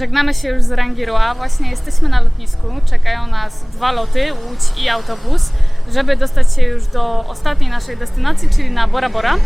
Żegnamy się już z Rangiroa. Właśnie jesteśmy na lotnisku. Czekają nas dwa loty, Łódź i autobus, żeby dostać się już do ostatniej naszej destynacji, czyli na Bora Bora,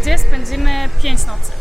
gdzie spędzimy 5 nocy.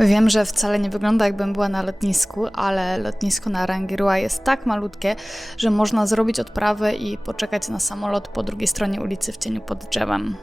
Wiem, że wcale nie wygląda jakbym była na lotnisku, ale lotnisko na Rangirua jest tak malutkie, że można zrobić odprawę i poczekać na samolot po drugiej stronie ulicy w cieniu pod drzewem.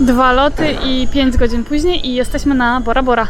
Dwa loty i 5 godzin później i jesteśmy na Bora Bora.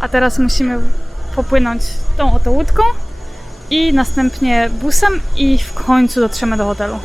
A teraz musimy popłynąć tą oto łódką i następnie busem i w końcu dotrzemy do hotelu.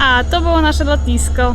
A to było nasze lotnisko.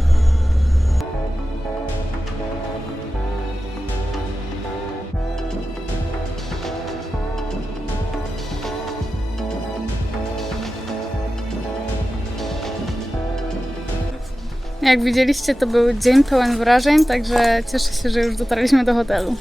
Jak widzieliście, to był dzień pełen wrażeń, także cieszę się, że już dotarliśmy do hotelu.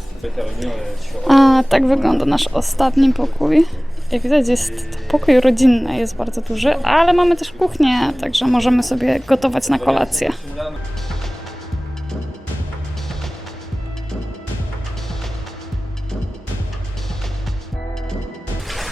A tak wygląda nasz ostatni pokój. Jak widać, jest pokój rodzinny, jest bardzo duży, ale mamy też kuchnię, także możemy sobie gotować na kolację.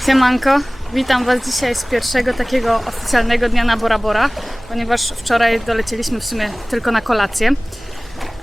Siemanko, witam Was dzisiaj z pierwszego takiego oficjalnego dnia na Bora Bora, ponieważ wczoraj dolecieliśmy w sumie tylko na kolację.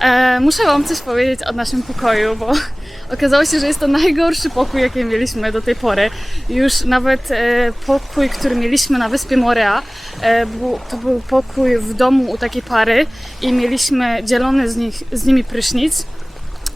E, muszę Wam coś powiedzieć o naszym pokoju, bo okazało się, że jest to najgorszy pokój, jaki mieliśmy do tej pory. Już nawet e, pokój, który mieliśmy na wyspie Morea, e, to był pokój w domu u takiej pary i mieliśmy dzielony z, nich, z nimi prysznic.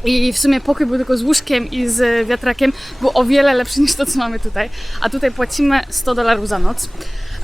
I w sumie pokój był tylko z łóżkiem i z wiatrakiem, był o wiele lepszy niż to, co mamy tutaj. A tutaj płacimy 100 dolarów za noc.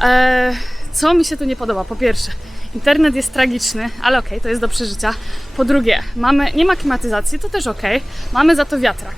Eee, co mi się tu nie podoba? Po pierwsze, internet jest tragiczny, ale okej, to jest do przeżycia. Po drugie, mamy, nie ma klimatyzacji, to też okej. Mamy za to wiatrak.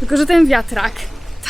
Tylko, że ten wiatrak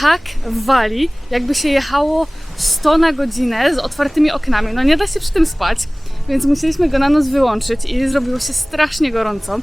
tak wali, jakby się jechało 100 na godzinę z otwartymi oknami. No nie da się przy tym spać, więc musieliśmy go na noc wyłączyć i zrobiło się strasznie gorąco.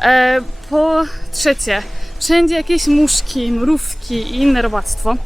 E, po trzecie, wszędzie jakieś muszki, mrówki i inne robactwo.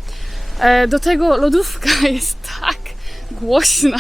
E, do tego lodówka jest tak głośna,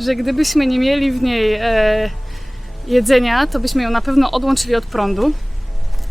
że gdybyśmy nie mieli w niej e, jedzenia, to byśmy ją na pewno odłączyli od prądu.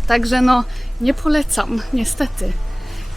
Także no, nie polecam, niestety.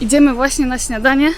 Idziemy właśnie na śniadanie,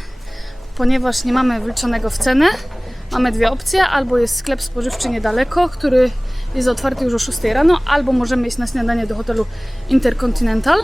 ponieważ nie mamy wliczonego w cenę. Mamy dwie opcje, albo jest sklep spożywczy niedaleko, który jest otwarty już o 6 rano, albo możemy iść na śniadanie do hotelu Intercontinental.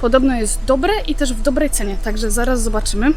Podobno jest dobre i też w dobrej cenie, także zaraz zobaczymy.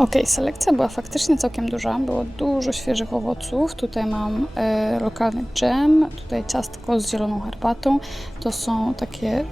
Ok, selekcja była faktycznie całkiem duża. Było dużo świeżych owoców. Tutaj mam e, lokalny dżem, tutaj ciastko z zieloną herbatą. To są takie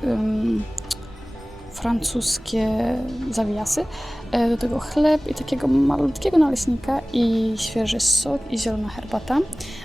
francuskie zawiasy. E, do tego chleb i takiego malutkiego naleśnika i świeży sok i zielona herbata.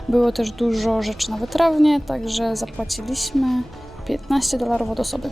Było też dużo rzeczy na wytrawnie, także zapłaciliśmy 15 dolarów od osoby.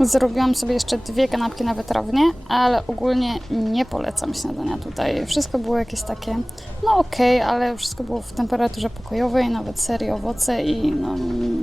Zrobiłam sobie jeszcze dwie kanapki na wytrawnie, ale ogólnie nie polecam śniadania tutaj. Wszystko było jakieś takie, no okej, ale wszystko było w temperaturze pokojowej, nawet serii owoce i no,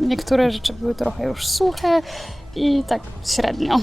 niektóre rzeczy były trochę już suche i tak średnio.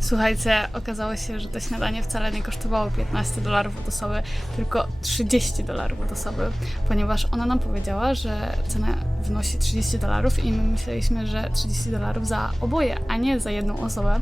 Słuchajcie, okazało się, że to śniadanie wcale nie kosztowało 15 dolarów od osoby, tylko 30 dolarów od osoby, ponieważ ona nam powiedziała, że cena wynosi 30 dolarów i my myśleliśmy, że 30 dolarów za oboje, a nie za jedną osobę.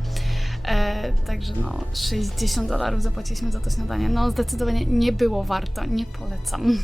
E, także no, 60 dolarów zapłaciliśmy za to śniadanie. No, zdecydowanie nie było warto, nie polecam.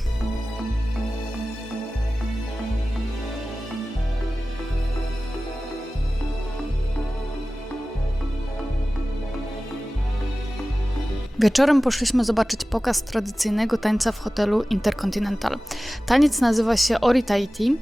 Wieczorem poszliśmy zobaczyć pokaz tradycyjnego tańca w hotelu Intercontinental. Taniec nazywa się Ori Tahiti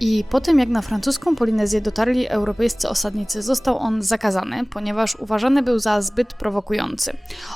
i po tym jak na francuską Polinezję dotarli europejscy osadnicy, został on zakazany, ponieważ uważany był za zbyt prowokujący.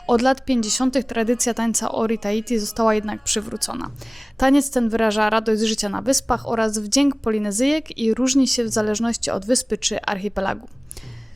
Od lat 50. tradycja tańca Ori Tahiti została jednak przywrócona. Taniec ten wyraża radość z życia na wyspach oraz wdzięk Polinezyjek i różni się w zależności od wyspy czy archipelagu.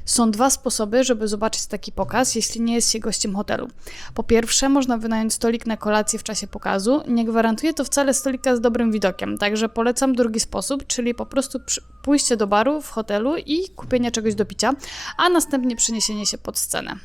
Są dwa sposoby, żeby zobaczyć taki pokaz, jeśli nie jest się gościem hotelu. Po pierwsze, można wynająć stolik na kolację w czasie pokazu. Nie gwarantuje to wcale stolika z dobrym widokiem, także polecam drugi sposób, czyli po prostu pójście do baru w hotelu i kupienie czegoś do picia, a następnie przeniesienie się pod scenę.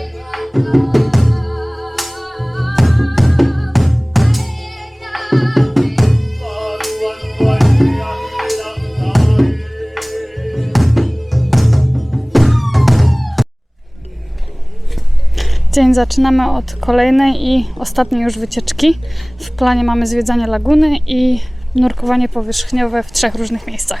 Od kolejnej i ostatniej już wycieczki. W planie mamy zwiedzanie laguny i nurkowanie powierzchniowe w trzech różnych miejscach.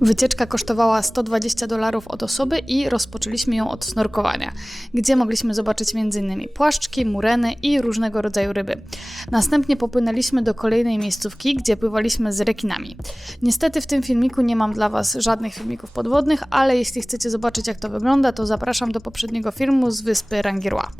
Wycieczka kosztowała 120 dolarów od osoby i rozpoczęliśmy ją od snorkowania, gdzie mogliśmy zobaczyć m.in. płaszczki, mureny i różnego rodzaju ryby. Następnie popłynęliśmy do kolejnej miejscówki, gdzie pływaliśmy z rekinami. Niestety w tym filmiku nie mam dla Was żadnych filmików podwodnych, ale jeśli chcecie zobaczyć jak to wygląda, to zapraszam do poprzedniego filmu z wyspy Rangirwa.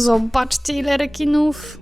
Zobaczcie ile rekinów!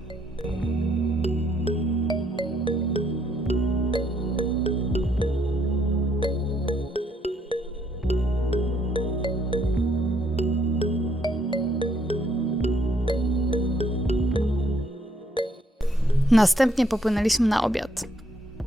Następnie popłynęliśmy na obiad.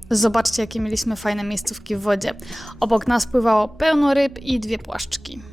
Zobaczcie, jakie mieliśmy fajne miejscówki w wodzie. Obok nas pływało pełno ryb i dwie płaszczki.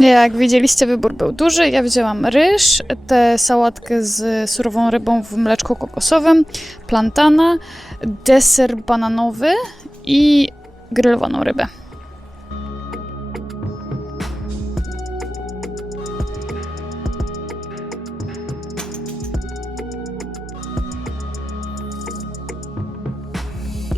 Jak widzieliście, wybór był duży. Ja wzięłam ryż, tę sałatkę z surową rybą w mleczku kokosowym, plantana, deser bananowy i grillowaną rybę.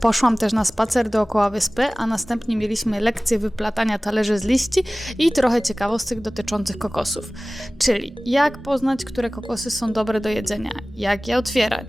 Poszłam też na spacer dookoła wyspy, a następnie mieliśmy lekcję wyplatania talerzy z liści i trochę ciekawostek dotyczących kokosów. Czyli jak poznać, które kokosy są dobre do jedzenia, jak je otwierać,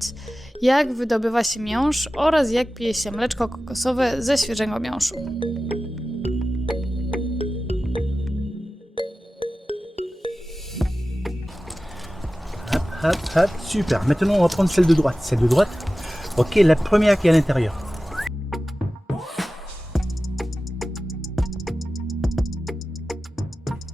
jak wydobywa się miąższ oraz jak pije się mleczko kokosowe ze świeżego miąższu. Hop, hop, super. Maintenant, on va prendre celle de droite. Celle de droite. Ok, la première qui est à l'intérieur.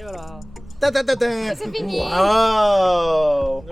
Et voilà. Ta ta ta ta C'est fini. Waouh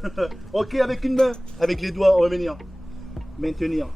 Ok, avec une main, avec les doigts, on va venir maintenir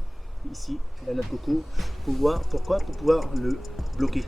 ici la noix de coco pour voir pourquoi pour pouvoir le bloquer.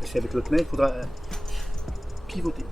Parce qu'avec l'autre main, il faudra euh, pivoter.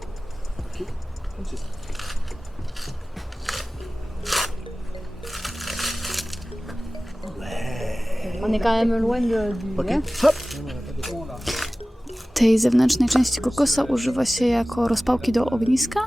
Ok Comme ceci. On est quand même loin de, du. Ok hein. Hop Tej zewnętrznej części kokosa używa się jako rozpałki do ogniska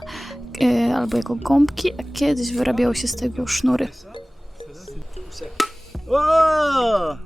e, albo jako gąbki, a kiedyś wyrabiało się z tego sznury. Oh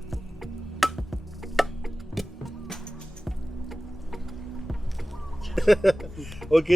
Ok,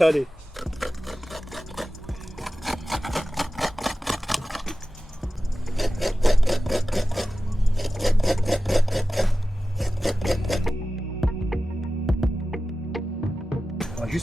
allez.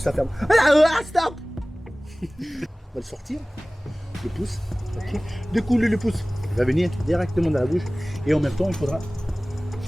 La faire. Ah, ah, stop On va le sortir. Le pouce. Ok. Découle le pouce. Il va venir directement dans la bouche. Et en même temps, il faudra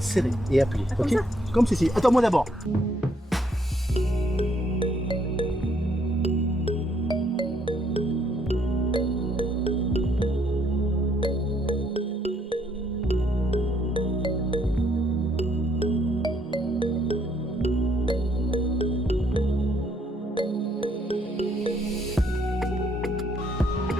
serrer et appuyer. ok Comme ceci. Attends-moi d'abord.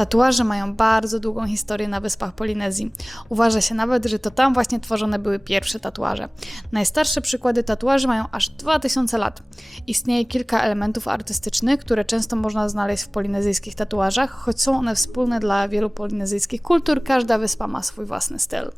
Tatuaże mają bardzo długą historię na wyspach Polinezji. Uważa się nawet, że to tam właśnie tworzone były pierwsze tatuaże. Najstarsze przykłady tatuaży mają aż 2000 lat. Istnieje kilka elementów artystycznych, które często można znaleźć w polinezyjskich tatuażach, choć są one wspólne dla wielu polinezyjskich kultur, każda wyspa ma swój własny styl.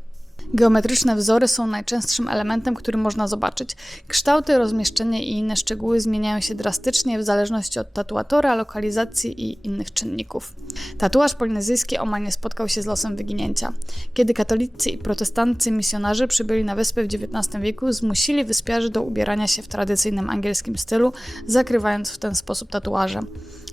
Geometryczne wzory są najczęstszym elementem, który można zobaczyć. Kształty, rozmieszczenie i inne szczegóły zmieniają się drastycznie w zależności od tatuatora, lokalizacji i innych czynników. Tatuaż polinezyjski omal nie spotkał się z losem wyginięcia. Kiedy katolicy i protestancy misjonarze przybyli na wyspę w XIX wieku, zmusili wyspiarzy do ubierania się w tradycyjnym angielskim stylu, zakrywając w ten sposób tatuaże.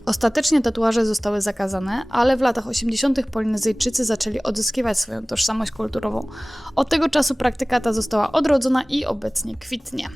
Ostatecznie tatuaże zostały zakazane, ale w latach 80. Polinezyjczycy zaczęli odzyskiwać swoją tożsamość kulturową. Od tego czasu praktyka ta została odrodzona i obecnie kwitnie.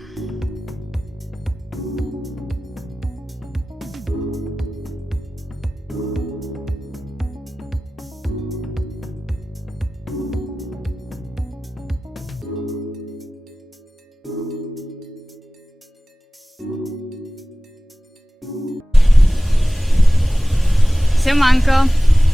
Siemanko,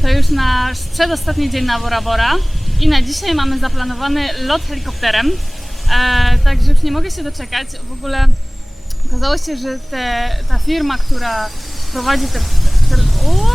to już nasz przedostatni dzień na Bora Bora i na dzisiaj mamy zaplanowany lot helikopterem, e, także już nie mogę się doczekać. W ogóle okazało się, że te, ta firma, która prowadzi te, te, o,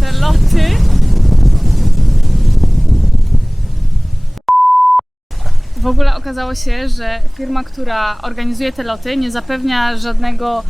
te loty, W ogóle okazało się, że firma, która organizuje te loty, nie zapewnia żadnego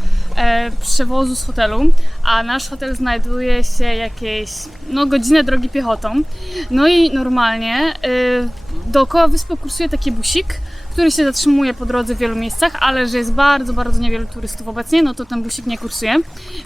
przewozu z hotelu, a nasz hotel znajduje się jakieś no, godzinę drogi piechotą. No i normalnie e, dookoła wyspy kursuje taki busik, który się zatrzymuje po drodze w wielu miejscach, ale że jest bardzo, bardzo niewielu turystów obecnie, no to ten busik nie kursuje.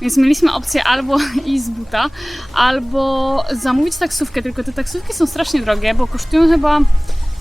Więc mieliśmy opcję albo iść z buta, albo zamówić taksówkę, tylko te taksówki są strasznie drogie, bo kosztują chyba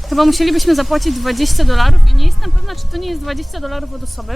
chyba musielibyśmy zapłacić 20 dolarów i nie jestem pewna, czy to nie jest 20 dolarów od osoby.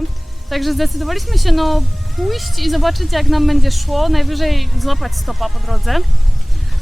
Także zdecydowaliśmy się no pójść i zobaczyć jak nam będzie szło, najwyżej złapać stopa po drodze.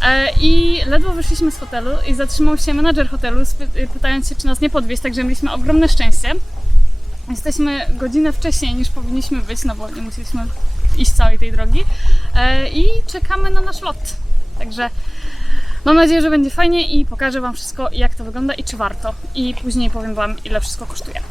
E, I ledwo wyszliśmy z hotelu i zatrzymał się menadżer hotelu, pytając się, czy nas nie podwieźć, także mieliśmy ogromne szczęście. Jesteśmy godzinę wcześniej niż powinniśmy być, no bo nie musieliśmy iść całej tej drogi. E, I czekamy na nasz lot. Także Mam nadzieję, że będzie fajnie i pokażę Wam wszystko, jak to wygląda i czy warto. I później powiem Wam, ile wszystko kosztuje.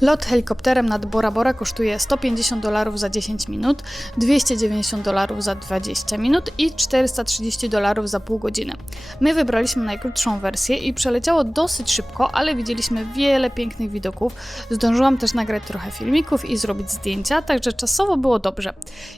Lot helikopterem nad Bora Bora kosztuje 150 dolarów za 10 minut, 290 dolarów za 20 minut i 430 dolarów za pół godziny. My wybraliśmy najkrótszą wersję i przeleciało dosyć szybko, ale widzieliśmy wiele pięknych widoków. Zdążyłam też nagrać trochę filmików i zrobić zdjęcia, także czasowo było dobrze.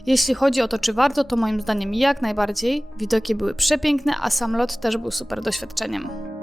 Jeśli chodzi o to, czy warto, to moim zdaniem jak najbardziej. Widoki były przepiękne, a sam lot też był super doświadczeniem.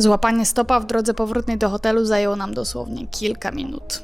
Złapanie stopa w drodze powrotnej do hotelu zajęło nam dosłownie kilka minut.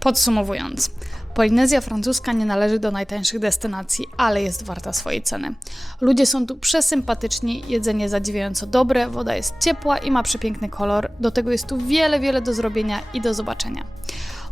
Podsumowując, Polinezja francuska nie należy do najtańszych destynacji, ale jest warta swojej ceny. Ludzie są tu przesympatyczni, jedzenie zadziwiająco dobre, woda jest ciepła i ma przepiękny kolor. Do tego jest tu wiele, wiele do zrobienia i do zobaczenia.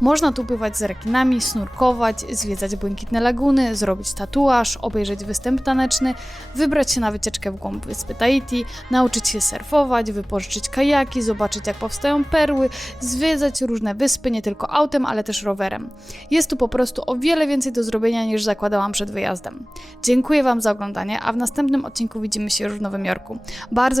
Można tu pływać z rekinami, snurkować, zwiedzać błękitne laguny, zrobić tatuaż, obejrzeć występ taneczny, wybrać się na wycieczkę w głąb wyspy Tahiti, nauczyć się surfować, wypożyczyć kajaki, zobaczyć jak powstają perły, zwiedzać różne wyspy nie tylko autem, ale też rowerem. Jest tu po prostu o wiele więcej do zrobienia niż zakładałam przed wyjazdem. Dziękuję Wam za oglądanie, a w następnym odcinku widzimy się już w Nowym Jorku. Bardzo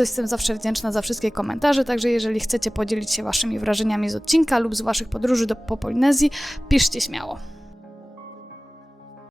jestem zawsze wdzięczna za wszystkie komentarze, także jeżeli chcecie podzielić się Waszymi wrażeniami z odcinka lub z Waszych podróży do po Polinezji, piszcie śmiało.